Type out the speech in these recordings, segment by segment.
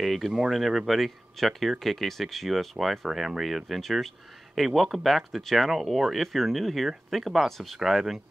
Hey, good morning, everybody. Chuck here, KK6USY for Ham Radio Adventures. Hey, welcome back to the channel, or if you're new here, think about subscribing.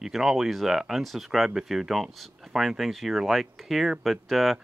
You can always uh, unsubscribe if you don't find things you like here, but uh,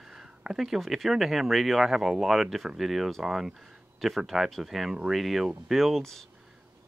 I think if you're into ham radio, I have a lot of different videos on different types of ham radio builds,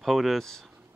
POTA,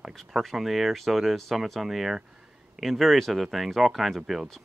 like Parks on the Air, SOTAs, Summits on the Air, and various other things, all kinds of builds.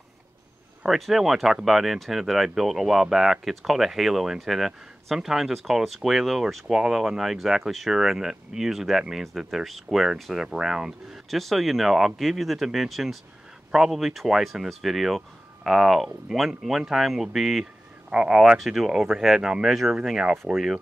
All right, today I want to talk about an antenna that I built a while back. It's called a halo antenna. Sometimes it's called a squalo or squalo. I'm not exactly sure, and that usually that means that they're square instead of round. Just so you know, I'll give you the dimensions probably twice in this video. Uh, one one time will be I'll, I'll actually do an overhead and I'll measure everything out for you.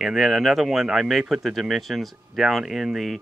And then another one, I may put the dimensions down in the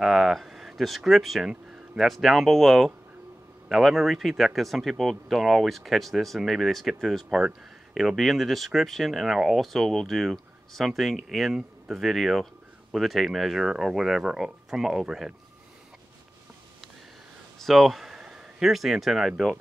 uh, description. That's down below now let me repeat that because some people don't always catch this and maybe they skip through this part. It'll be in the description and I also will do something in the video with a tape measure or whatever from my overhead. So here's the antenna I built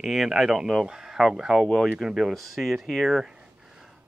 and I don't know how, how well you're going to be able to see it here.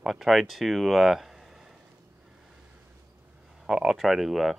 I'll try to uh, I'll, I'll, try to uh,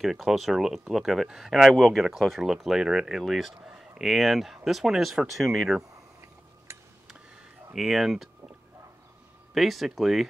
get a closer look, look, of it and I will get a closer look later at, at least. And this one is for two meter. And basically,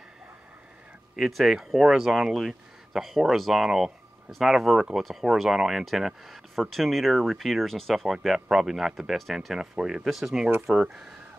it's a horizontally, it's a horizontal, it's not a vertical, it's a horizontal antenna. For two meter repeaters and stuff like that, probably not the best antenna for you. This is more for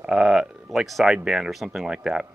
uh, like sideband or something like that.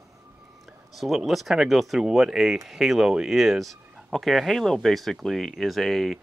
So let, us kind of go through what a halo is. Okay, a halo basically is a,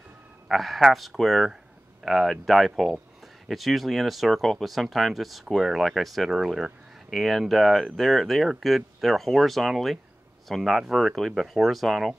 a half square uh, dipole. It's usually in a circle, but sometimes it's square, like I said earlier. And uh, they're, they are good, they're horizontally, so not vertically, but horizontal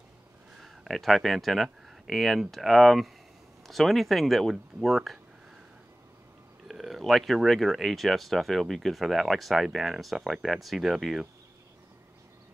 uh, type antenna. And um, so anything that would work uh, like your regular HF stuff, it'll be good for that, like sideband and stuff like that, CW.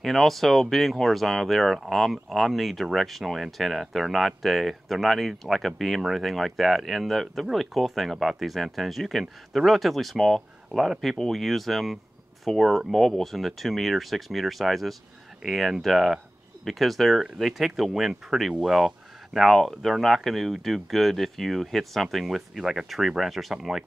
And also, being horizontal, they're om omnidirectional antenna. They're not a, they're not like a beam or anything like that. And the, the really cool thing about these antennas, you can, they're relatively small. A lot of people will use them for mobiles in the two meter, six meter sizes. And uh, because they're, they take the wind pretty well. Now, they're not going to do good if you hit something with like a tree branch or something like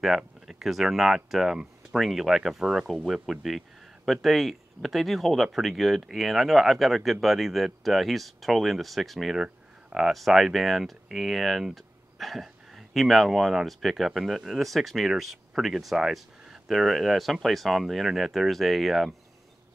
that, because they're not um, springy like a vertical whip would be. But they, but they do hold up pretty good. And I know I've got a good buddy that uh, he's totally into six meter uh, sideband, and he mounted one on his pickup, and the, the six meters pretty good size. There, uh, someplace on the internet, there's a um,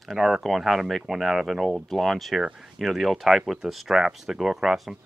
an article on how to make one out of an old lawn chair. You know, the old type with the straps that go across them.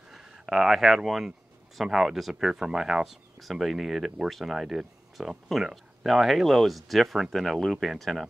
Uh, I had one. Somehow it disappeared from my house. Somebody needed it worse than I did. So who knows? Now a halo is different than a loop antenna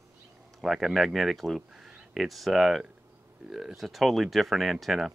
like a magnetic loop. It's, uh, it's a totally different antenna.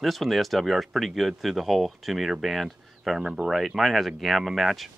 This one, the SWR, is pretty good through the whole two meter band, if I remember right. Mine has a gamma match.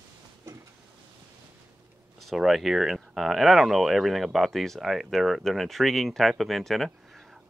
So right here, and, uh, and I don't know everything about these. I, they're, they're an intriguing type of antenna.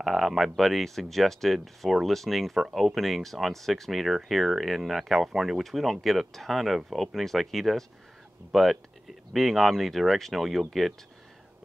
Uh, my buddy suggested for listening for openings on six meter here in uh, California, which we don't get a ton of openings like he does, but being omnidirectional, you'll get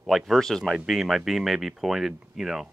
like versus my beam, my beam may be pointed, you know,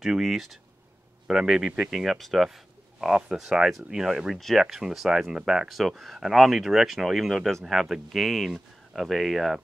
due east, but I may be picking up stuff off the sides, you know, it rejects from the sides and the back. So an omnidirectional, even though it doesn't have the gain of a, uh,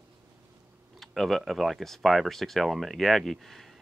of, a of like a five or six element Yagi,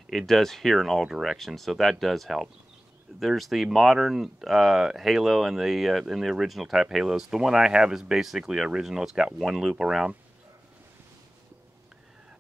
it does hear in all directions. So that does help. There's the modern uh, Halo and the uh, and the original type Halos. The one I have is basically original. It's got one loop around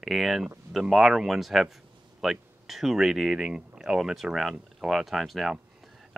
and the modern ones have like two radiating elements around a lot of times now.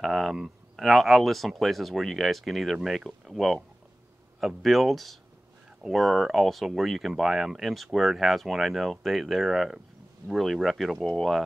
Um, and I'll, I'll, list some places where you guys can either make, well, of builds or also where you can buy them. M Squared has one, I know. They, they're a really reputable uh,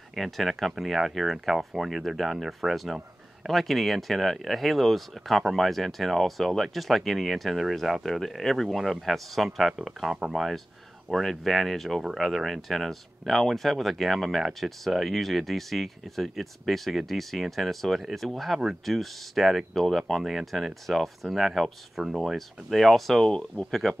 antenna company out here in California. They're down near Fresno. And like any antenna, a Halo's a compromise antenna also. Like Just like any antenna there is out there, every one of them has some type of a compromise or an advantage over other antennas. Now, when fed with a gamma match, it's uh, usually a DC. It's a, it's basically a DC antenna, so it, it will have reduced static buildup on the antenna itself, and that helps for noise. They also will pick up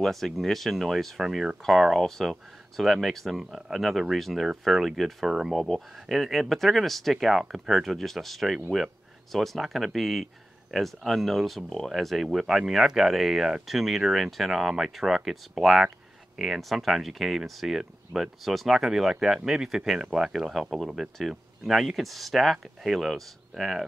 less ignition noise from your car also. So that makes them another reason they're fairly good for a mobile. And, and, but they're going to stick out compared to just a straight whip. So it's not going to be as unnoticeable as a whip. I mean, I've got a uh, two meter antenna on my truck. It's black, and sometimes you can't even see it. But so it's not going to be like that. Maybe if you paint it black, it'll help a little bit too. Now you can stack halos uh,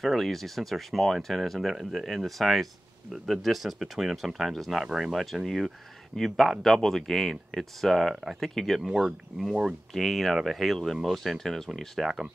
fairly easy since they're small antennas and, and the size, the distance between them sometimes is not very much, and you you about double the gain. It's uh, I think you get more more gain out of a halo than most antennas when you stack them.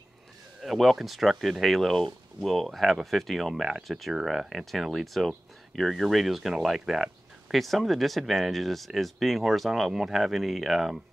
A well-constructed halo will have a 50 ohm match at your uh, antenna lead, so your your radio is going to like that. Okay, some of the disadvantages is, being horizontal. It won't have any um,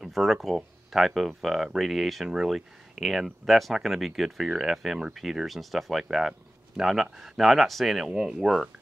vertical type of uh, radiation really, and that's not going to be good for your FM repeaters and stuff like that. Now I'm not now I'm not saying it won't work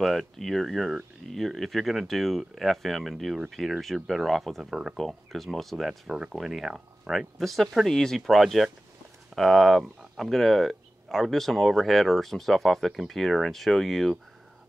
but you're, you're, you're, if you're going to do FM and do repeaters, you're better off with a vertical because most of that's vertical anyhow, right? This is a pretty easy project. Um, I'm going to, I'll do some overhead or some stuff off the computer and show you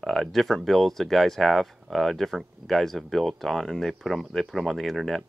uh, different builds that guys have, uh, different guys have built on, and they put them, they put them on the internet.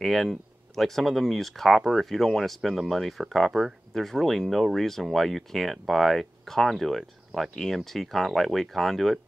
And like some of them use copper. If you don't want to spend the money for copper, there's really no reason why you can't buy conduit, like EMT con lightweight conduit.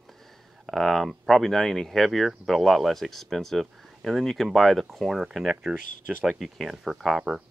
Um, probably not any heavier, but a lot less expensive. And then you can buy the corner connectors just like you can for copper.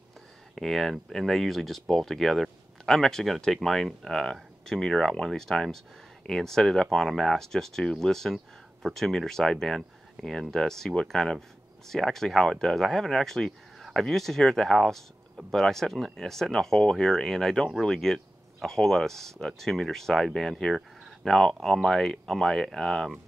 And, and they usually just bolt together. I'm actually going to take mine uh, 2 meter out one of these times and set it up on a mast just to listen for 2 meter sideband and uh, see what kind of, see actually how it does. I haven't actually, I've used it here at the house, but I set in, set in a hole here and I don't really get a whole lot of uh, 2 meter sideband here. Now on my on my um,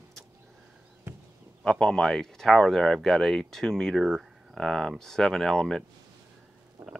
up on my tower there, I've got a two meter um, seven element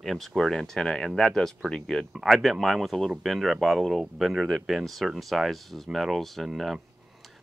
M squared antenna, and that does pretty good. I bent mine with a little bender. I bought a little bender that bends certain sizes metals, and uh,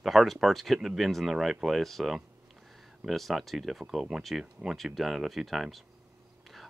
the hardest part's getting the bends in the right place. So, I mean, it's not too difficult once you once you've done it a few times.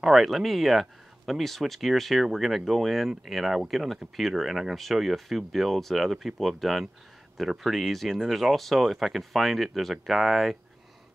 All right, let me uh, let me switch gears here. We're going to go in and I will get on the computer and I'm going to show you a few builds that other people have done that are pretty easy. And then there's also, if I can find it, there's a guy,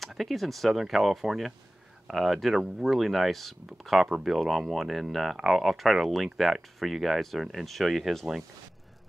I think he's in Southern California, uh, did a really nice copper build on one. And uh, I'll, I'll, try to link that for you guys and show you his link.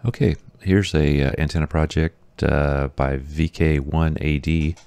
Okay, here's a uh, antenna project uh, by VK1AD,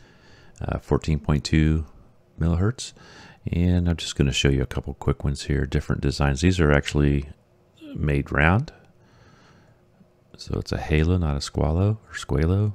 14.2 uh, millihertz. And I'm just going to show you a couple quick ones here, different designs. These are actually made round. So it's a halo, not a squalo or squalo.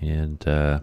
And uh,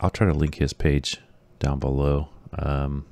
I'll try to link his page down below. Um,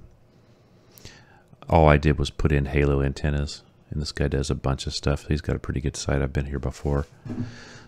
all I did was put in halo antennas, and this guy does a bunch of stuff. He's got a pretty good site. I've been here before.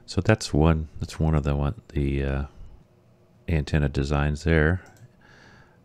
So that's one. That's one of the one the uh, antenna designs there.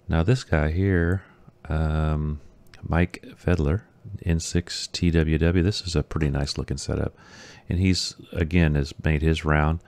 Now this guy here, um, Mike Fedler, N6TWW, this is a pretty nice looking setup. And he's, again, has made his round.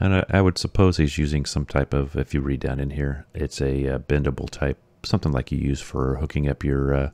And I, I, would suppose he's using some type of, if you read down in here, it's a uh, bendable type, something like you use for hooking up your uh,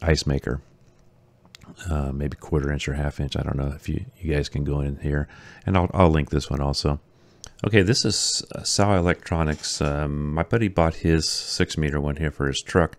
ice maker. Uh, maybe quarter inch or half inch. I don't know if you, you guys can go in here. And I'll, I'll link this one also. Okay, this is uh, Sal Electronics. Um, my buddy bought his six meter one here for his truck.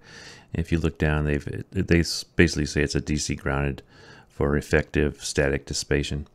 If you look down, they've they basically say it's a DC grounded for effective static dissipation,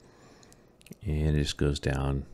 and it just goes down.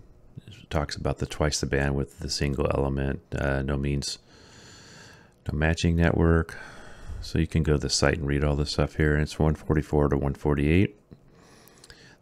Talks about the twice the bandwidth, the single element. Uh, no means no matching network. So you can go to the site and read all this stuff here. And it's 144 to 148.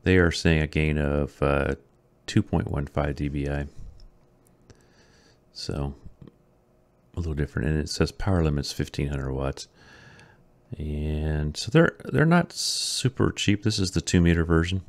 They are saying a gain of uh, 2.15 dBi. So a little different, and it says power limit's 1500 watts. And so they're they're not super cheap. This is the two meter version,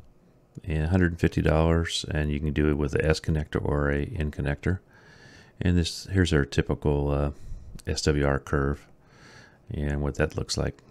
and $150, and you can do it with a S connector or a N connector. And this here's our typical uh, SWR curve, and what that looks like.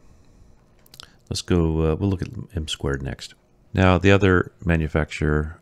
Let's go. Uh, we'll look at M squared next. Now the other manufacturer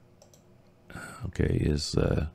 okay, is uh,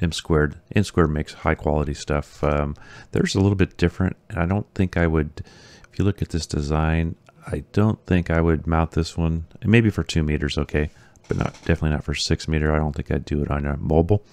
M squared. M squared makes high quality stuff. Um, there's a little bit different, and I don't think I would. If you look at this design, I don't think I would mount this one. Maybe for two meters, okay, but not definitely not for six meter. I don't think I'd do it on a mobile,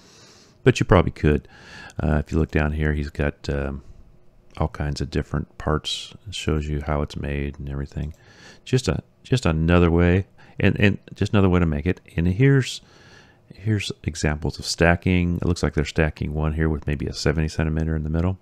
but you probably could. Uh, if you look down here, he's got um, all kinds of different parts. It shows you how it's made and everything. Just a just another way, and and just another way to make it. And here's here's examples of stacking. It looks like they're stacking one here with maybe a 70 centimeter in the middle.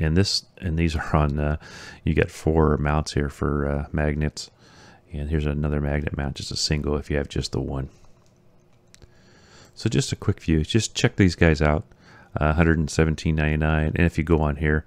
And this and these are on. Uh, you get four mounts here for uh, magnets. And here's another magnet mount, just a single if you have just the one. So just a quick view. Just check these guys out. Uh, 117.99. And if you go on here,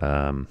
um,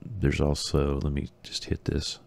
there's also. Let me just hit this.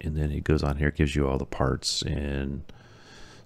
And then it goes on here, gives you all the parts, and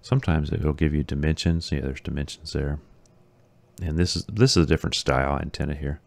sometimes it'll give you dimensions. Yeah, there's dimensions there. And this is this is a different style antenna here.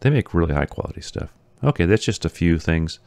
They make really high quality stuff. Okay, that's just a few things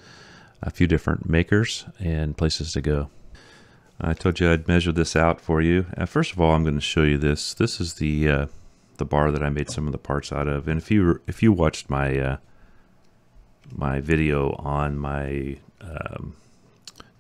a few different makers and places to go. I told you I'd measure this out for you. Uh, first of all, I'm going to show you this. This is the uh, the bar that I made some of the parts out of. And if you if you watched my uh, my video on my um,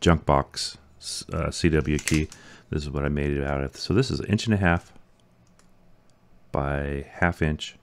junk box uh, CW key, this is what I made it out of. So this is an inch and a half by half inch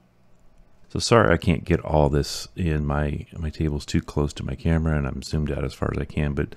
so sorry I can't get all this in. My my table's too close to my camera and I'm zoomed out as far as I can, but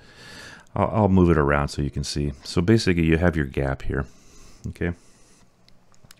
I'll, I'll move it around so you can see. So basically you have your gap here, okay?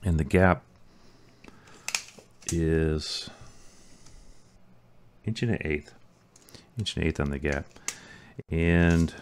And the gap is inch and an eighth, inch and an eighth on the gap. And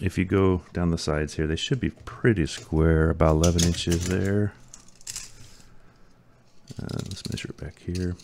if you go down the sides here, they should be pretty square, about 11 inches there. Uh, let's measure it back here.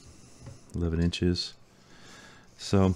11 inches. So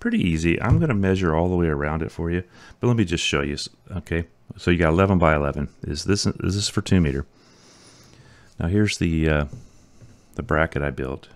pretty easy. I'm going to measure all the way around it for you, but let me just show you. Okay, so you got 11 by 11. Is this is this for two meter? Now here's the uh, the bracket I built,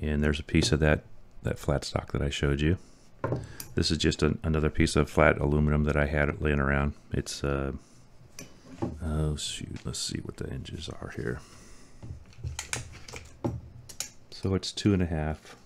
and there's a piece of that that flat stock that I showed you. This is just another piece of flat aluminum that I had laying around. It's uh, oh shoot, let's see what the hinges are here. So it's two and a half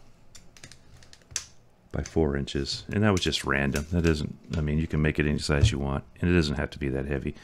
by four inches. And that was just random. That isn't, I mean, you can make it any size you want. And it doesn't have to be that heavy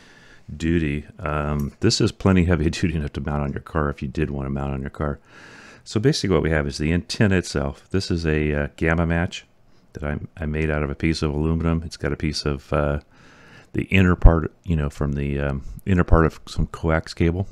duty. Um, this is plenty heavy duty enough to mount on your car if you did want to mount on your car. So basically what we have is the antenna itself. This is a uh, gamma match that I, I made out of a piece of aluminum. It's got a piece of uh, the inner part, you know, from the um, inner part of some coax cable.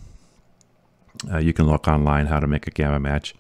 Uh, you can look online how to make a gamma match.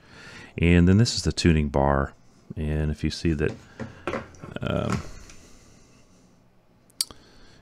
And then this is the tuning bar. And if you see that um,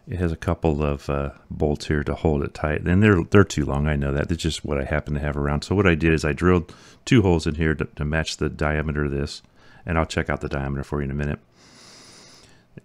it has a couple of uh, bolts here to hold it tight. And they're, they're too long, I know that. That's just what I happen to have around. So what I did is I drilled two holes in here to, to match the diameter of this. And I'll check out the diameter for you in a minute.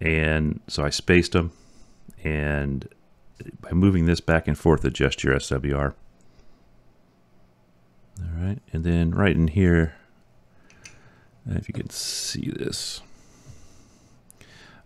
And so I spaced them. And by moving this back and forth, adjust your SWR. All right, and then right in here, if you can see this,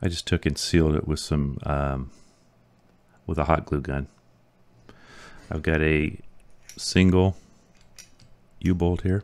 I just took and sealed it with some, um, with a hot glue gun. I've got a single U-bolt here.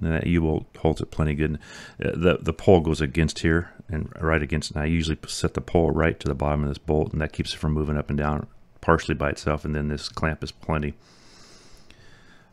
And that U-bolt holds it plenty good. Uh, the the pole goes against here and right against. And I usually set the pole right to the bottom of this bolt, and that keeps it from moving up and down partially by itself. And then this clamp is plenty.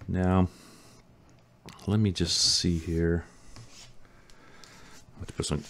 Now, let me just see here. I have to put some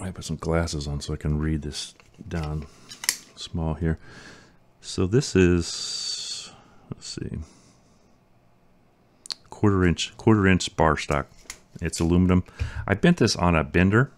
I put some glasses on so I can read this down small here. So this is let's see. Quarter inch quarter inch bar stock. It's aluminum. I bent this on a bender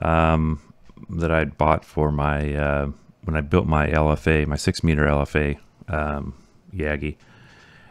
um, that I'd bought for my uh, when I built my LFA, my six meter LFA um, Yagi.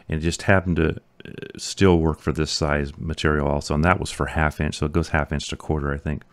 And it just happened to uh, still work for this size material also and that was for half inch so it goes half inch to quarter I think.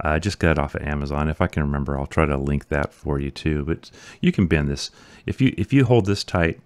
I just got it off of Amazon. If I can remember I'll try to link that for you too but you can bend this. If you if you hold this tight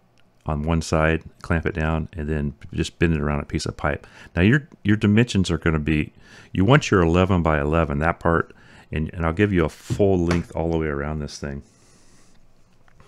on one side clamp it down and then just bend it around a piece of pipe now your your dimensions are going to be you want your 11 by 11 that part and, and I'll give you a full length all the way around this thing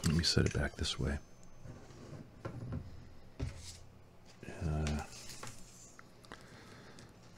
let me set it back this way Uh,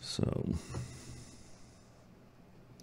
so,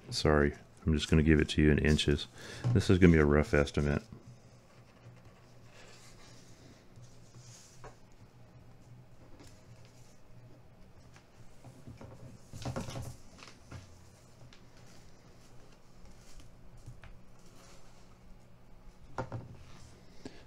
sorry, I'm just going to give it to you in inches. This is going to be a rough estimate.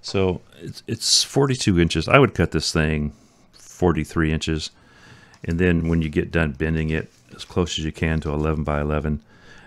So it's, it's 42 inches. I would cut this thing 43 inches. And then when you get done bending it as close as you can to 11 by 11,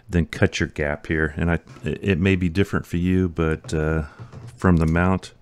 then cut your gap here. And I, it may be different for you, but uh, from the mount,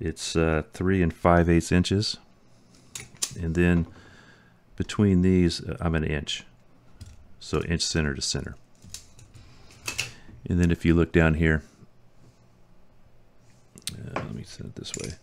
it's uh, 3 and 5 eighths inches. And then between these, uh, I'm an inch. So inch center to center. And then if you look down here, set it this way.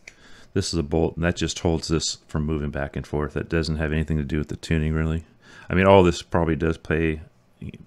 This is a bolt, and that just holds this from moving back and forth. That doesn't have anything to do with the tuning, really. I mean, all this probably does play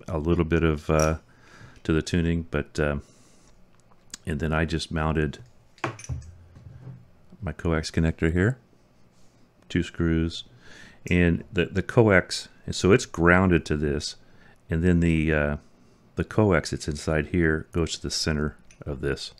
a little bit of uh, to the tuning, but um, and then I just mounted my coax connector here, two screws, and the the coax. And So it's grounded to this, and then the uh, the coax that's inside here goes to the center of this.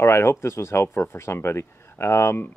All right, I hope this was helpful for somebody. Um,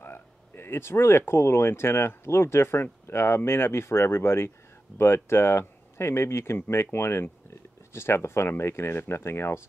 it's really a cool little antenna, a little different. Uh, may not be for everybody, but uh, hey, maybe you can make one and just have the fun of making it, if nothing else.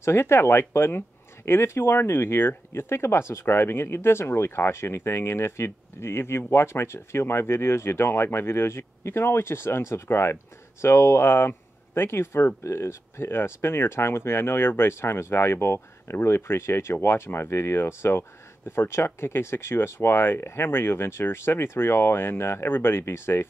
So hit that like button. And if you are new here, you think about subscribing. It, it doesn't really cost you anything. And if you if you watch my few of my videos, you don't like my videos, you, you can always just unsubscribe. So uh, thank you for uh, uh, spending your time with me. I know everybody's time is valuable. I really appreciate you watching my video. So for Chuck, KK6USY, Ham Radio Ventures, 73 all, and uh, everybody be safe.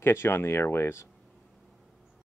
Catch you on the airwaves.